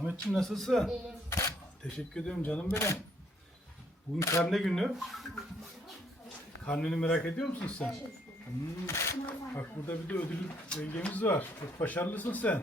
Ahmetciğim nasılsın? İyiyim. Teşekkür ediyorum canım benim. Bugün karne günü. Karneni merak ediyor musun sen? Hmm. Bak burada bir de ödül belgemiz var. Çok başarılısın sen.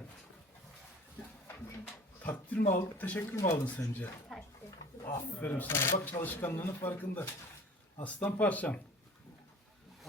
Takdir mi aldın, teşekkür mü aldın sence? Aferin sana. Bak çalışkanlığının farkında. Aslan parçam.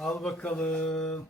Al bakalım.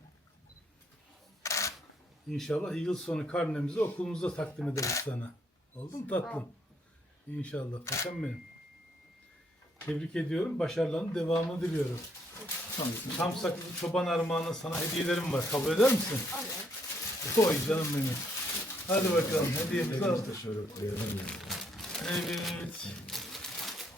İnşallah yıl sonu karnemizi okulumuzda takdim ederiz sana. Oldu mu tatlım? İnşallah. Paşam benim. Tebrik ediyorum. Başarılarının devamını diliyorum. Çam sakızı çoban armağanı sana hediyelerim var. Kabul eder misin? Oy canım benim. Hadi bakalım hediyemizi al. şöyle koyalım. Evet.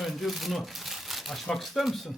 Önce bunu açmak ister misin?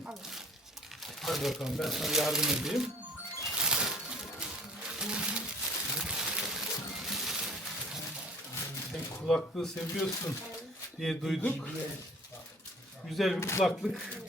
Hadi bakalım ben sana yardım edeyim. Kulaklığı seviyorsun diye duyduk. Güzel bir kulaklık.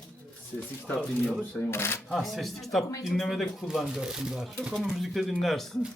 Sesli kitap dinliyormuş Sayın Valim. Ha sesli kitap dinlemede kullanacaksın daha çok ama müzikte dinlersin.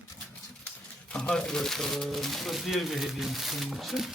Hadi bakalım. Bu da diğer bir hediyemiz senin için.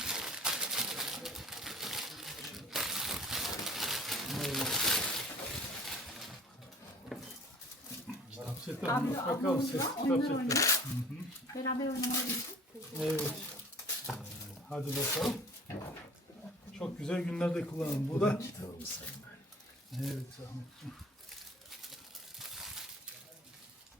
Kitap seti. Abi, Bakalım ses kitap seti. oynuyor. Beraber oynamak için. Evet. Hadi bakalım. Çok güzel günlerde kullanalım. Bu da. Evet Ahmetciğim.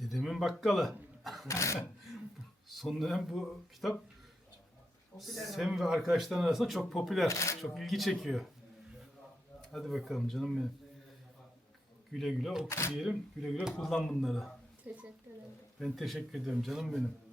Dedemin bakkalı. Son dönem bu kitap sen ve arkadaşların arasında çok popüler, çok ilgi çekiyor. Hadi bakalım canım benim. Güle güle oku diyelim, güle güle kullan bunları. Teşekkür ederim. Ben teşekkür ederim canım benim.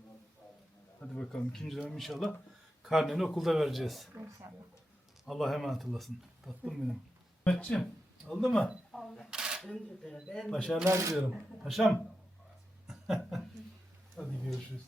Hadi bakalım ikinci dönem inşallah karneni okulda vereceğiz. İnşallah. Allah emanet olasın. Tatlım benim. Mehmetciğim aldı mı? Başarılar diliyorum. Paşam. Hadi görüşürüz.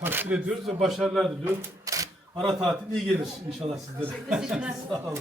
Takdir ediyoruz ve başarılar diliyoruz. Ara tatil iyi gelir inşallah sizlere. Sağ olun.